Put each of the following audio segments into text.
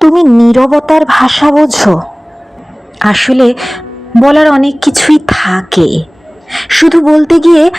তুমি নীরবতার ভাষা বোঝো? আসলে বলার অনেক কিছুই থাকে। শুধু বলতে গিয়ে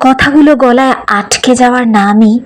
কথাগুলো গলায় আটকে যাওয়ার নামই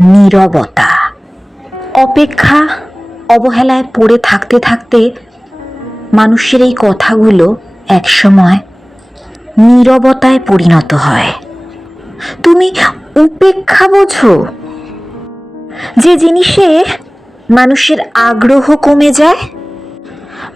নীরবতা। অপেক্ষা অবহেলায় পড়ে থাকতে থাকতে মানুষের এই কথাগুলো একসময় নীরবতায় পরিণত হয়। তুমি উপেক্ষা বোঝো? যে জিনিসে মানুষের আগ্রহ কমে যায়?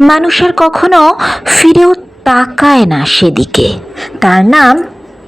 মানুষের কখনো ফিরেও তাকায় না সেদিকে। তার নাম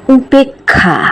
উপেক্ষা।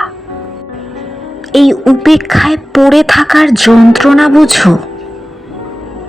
এই উপেক্ষায় পড়ে থাকার যন্ত্রণা বোঝো।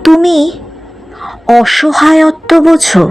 তুমি অসহায়ত্ব বোঝো,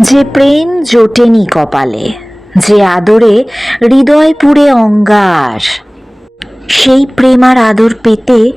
যে প্রেম জোটেনি কপালে, যে আদরে হৃদয় পুড়ে অঙ্গার। সেই প্রেম আর আদর পেতে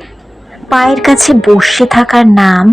পায়ের কাছে বসে থাকার নাম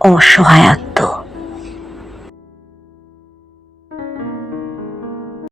অসহায়ত্ব।